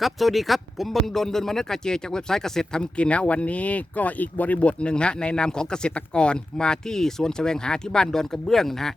ครับสวัสดีครับผมบังดลดนมนุษย์กาเจจากเว็บไซต์เกษตรทำกินนะวันนี้ก็อีกบริบทหนึ่งฮะในนามของเกษตรกรมาที่สวนแสวงหาที่บ้านดอนกระเบื้องนะฮะ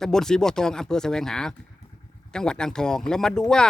ตำบลศรีบัวทองอำเภอแสวงหา จังหวัดอ่างทอง เรามาดูว่า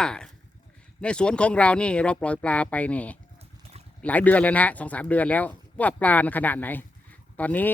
ในสวนของเรานี่เราปล่อยปลาไปนี่ หลายเดือนแล้วนะฮะสองสามเดือนแล้วว่าปลาขนาดไหน ตอนนี้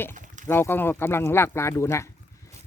เราก็กำลังลากปลาดูนะ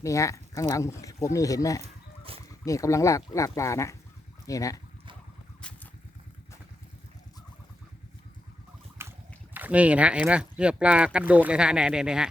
นี่ฮะข้างหลังผมนี่เห็นไหมนี่กำลังลากลากปลานะนี่นะ นี่นะฮะเห็นไหมเนี่ยปลากระโดดเลยนะฮะเนี่ยเนี่ยเนี่ยฮะ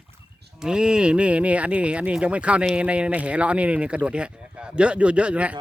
นี่นี่นี่อันนี้อันนี้ยังไม่เข้าในในในแหเราอันนี้นี่นี่กระโดดเนี่ยเยอะอยู่เยอะอยู่นะ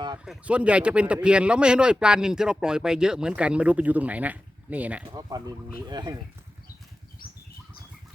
ส่วนใหญ่จะเป็นตะเพียนเราไม่เห็นด้วยปลานินที่เราปล่อยไปเยอะเหมือนกันไม่รู้ไปอยู่ตรงไหนนะนี่นะเพราะปลานินมีแอ้ง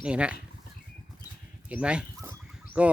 นี่นะเห็นไหมก็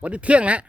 วันนี้เที่ยงนะฮะ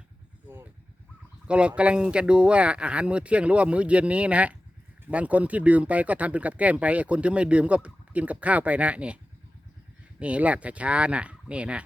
ก็เรากำลังจะดูว่าอาหารมื้อเที่ยงหรือว่ามื้อเย็นนี้นะฮะบางคนที่ดื่มไปก็ทำเป็นกับแก้มไปไอ้คนที่ไม่ดื่มก็กินกับข้าวไปนะนี่ นี่ลากช้าๆนะนี่นะ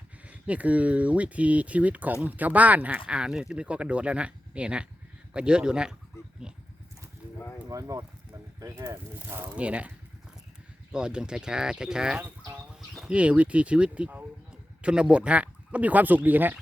นี่คือวิธีชีวิตของชาวบ้านฮะอ่านี่นี่ก็กระโดดแล้วนะนี่นะก็เยอะอยู่นะไม่น้อยหมดมันแค่แค่มีขาวนี่นะก็ยังช้าช้าช้าช้าๆนี่วิธีชีวิตที่ชนบทฮะก็มีความสุขดีนะ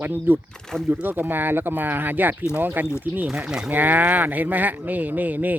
วันหยุดวันหยุดก็ก็มาแล้วก็มาหาญาติพี่น้องกันอยู่ที่นี่นะเนี่ยเนี่ยเห็นไหมฮะนี่นี่นี่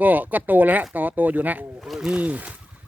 ก็ก็โตแล้วฮะโตโตอยู่นะโอ้โหนี่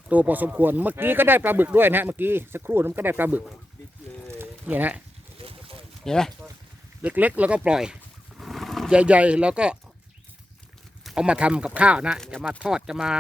โตพอสมควร เมื่อกี้ก็ได้ปลาบึกด้วยนะฮะ เมื่อกี้สักครู่นั้นก็ได้ปลาบึกบิ๊กเลยเนี่ยนะฮะเห็นไหมเล็กๆ แล้วก็ปล่อย ใหญ่ๆ แล้วก็ เอามาทำกับข้าวนะ จะมาทอด จะมา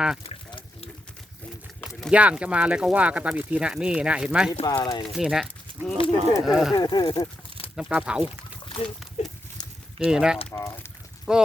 ย่าง จะมาอะไรก็ว่ากันตามอีกทีนะนี่นะ เห็นไหมนี่ปลาอะไรเนี่ยนี่นะเออน้ำปลาเผา นี่นะขาว ก็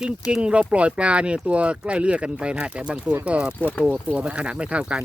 จริง ๆ เราปล่อยปลาเนี่ยตัวใกล้เลี่ยกันไปนะฮะแต่บางตัวก็ตัวโตตัวมันขนาดไม่เท่ากัน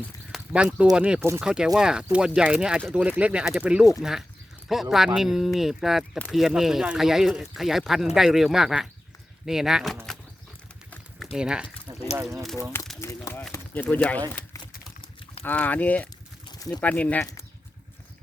บางตัวนี่ผมเข้าใจว่าตัวใหญ่เนี่ยอาจจะตัวเล็กๆเนี่ยอาจจะเป็นลูกนะฮะเพราะปลานินนี่ปลาตะเพียนนี่ขยายขยายพันธุ์ได้เร็วมากนะนี่นะนี่นะตัวใหญ่นะตัวอันนี้น้อยนี่ตัวใหญ่ อ่านี่นี่ปลานินนะ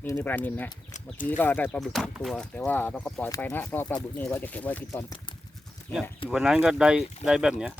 นี่นี่ปลานินนะเมื่อกี้ก็ได้ปลาบึกสองตัว แต่ว่าเราก็ปล่อยไปนะเพราะปลาบึกนี่เราจะเก็บไว้กินตอน เนี่ยวันนั้นก็ได้ได้แบบเนี้ย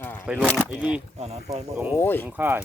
อ่าไปลงไอ้นี่อันนั้นปล่อยหมดลงโอ้ยลงค่าย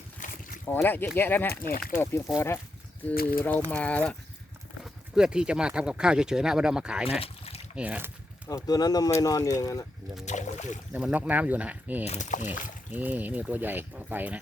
พอแล้วเยอะแยะแล้วนะเนี่ยก็เพียงพอนะคือเรามาเพื่อที่จะมาทำกับข้าวเฉยๆนะไม่ได้เอามาขายนะนี่นะอ้าวตัวนั้นทำไมนอนอยู่อย่างนั้นอะยังไงไม่ถึงเนี่ยมันนอกน้ำอยู่นะนี่นี่นี่นี่ตัวใหญ่เข้าไปนะ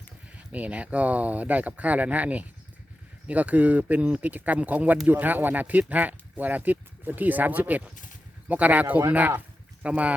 นี่นะก็ได้กับข้าวแล้วนะฮะนี่นี่ก็คือเป็นกิจกรรมของวันหยุดฮะวันอาทิตย์ฮะวันอาทิตย์วันที่ 31 มกราคมนะ เรามา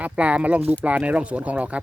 หาปลามาลองดูปลาในร่องสวนของเราครับ